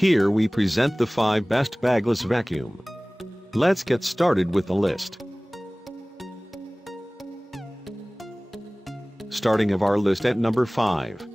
Here we present the 5 best bagless vacuum. Let's get started with the list. Starting of our list at number 5.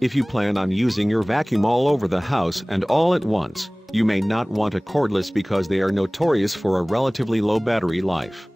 If you plan on using your vacuum all over the house and all at once, you may not want a cordless because they are notorious for a relatively low battery life.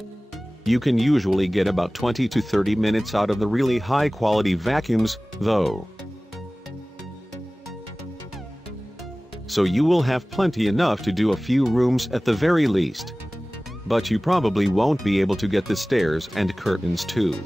You can usually get about 20 to 30 minutes out of the really high quality vacuums, though. So you will have plenty enough to do a few rooms at the very least. But you probably won't be able to get the stairs and curtains too.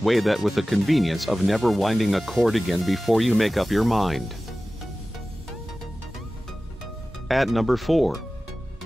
Weigh that with the convenience of never winding a cord again before you make up your mind. At number 4.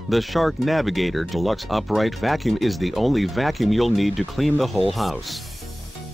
The Shark Navigator Deluxe Upright Vacuum is the only vacuum you'll need to clean the whole house.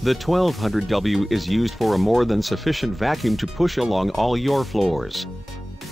The 1200W is used for a more than sufficient vacuum to push along all your floors.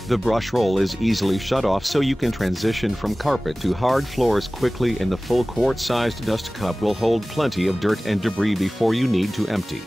The brush roll is easily shut off so you can transition from carpet to hard floors quickly and the full quart-sized dust cup will hold plenty of dirt and debris before you need to empty.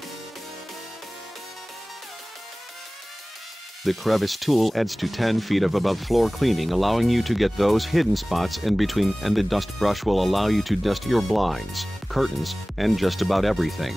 The crevice tool adds to 10 feet of above floor cleaning allowing you to get those hidden spots in between and the dust brush will allow you to dust your blinds, curtains, and just about everything.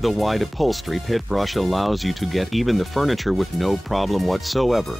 The wide upholstery pit brush allows you to get even the furniture with no problem whatsoever.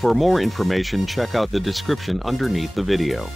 For more information check out the description underneath the video.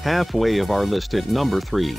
Halfway of our list at number 3.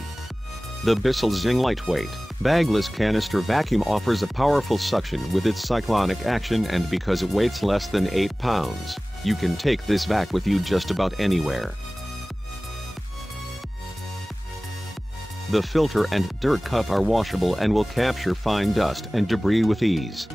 The Bissell Zing Lightweight, bagless canister vacuum offers a powerful suction with its cyclonic action and because it weighs less than 8 pounds, you can take this vac with you just about anywhere. The filter and dirt cup are washable and will capture fine dust and debris with ease.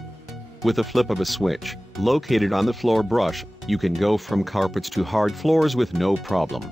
With a flip of a switch, located on the floor brush, you can go from carpets to hard floors with no problem.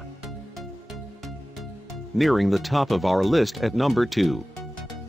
Nearing the top of our list at number 2.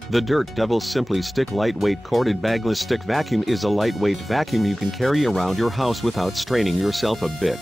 The Dirt Devil Simply Stick Lightweight Corded Bagless Stick Vacuum is a lightweight vacuum you can carry around your house without straining yourself a bit.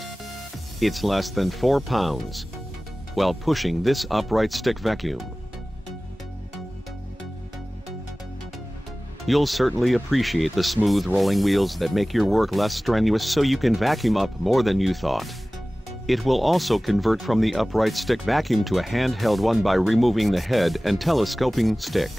It's less than 4 pounds. While pushing this upright stick vacuum, You'll certainly appreciate the smooth rolling wheels that make your work less strenuous so you can vacuum up more than you thought. It will also convert from the upright stick vacuum to a handheld one by removing the head and telescoping stick.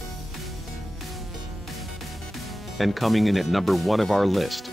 And coming in at number 1 of our list.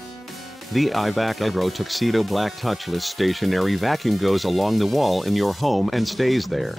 The EyeVac Evro Tuxedo Black Touchless Stationary Vacuum goes along the wall in your home and stays there.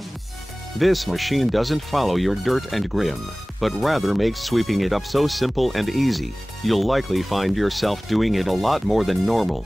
This machine doesn't follow your dirt and grim, but rather makes sweeping it up so simple and easy, you'll likely find yourself doing it a lot more than normal.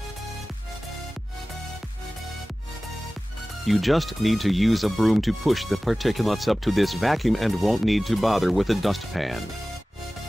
You just need to use a broom to push the particulates up to this vacuum and won't need to bother with a dustpan.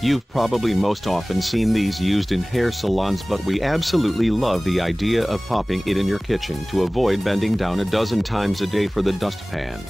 You've probably most often seen these used in hair salons but we absolutely love the idea of popping it in your kitchen to avoid bending down a dozen times a day for the dustpan.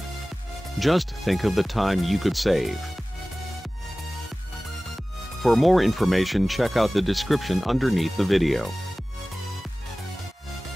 Just think of the time you could save. For more information check out the description underneath the video.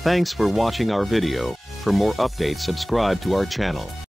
Thanks for watching our video, for more updates subscribe to our channel.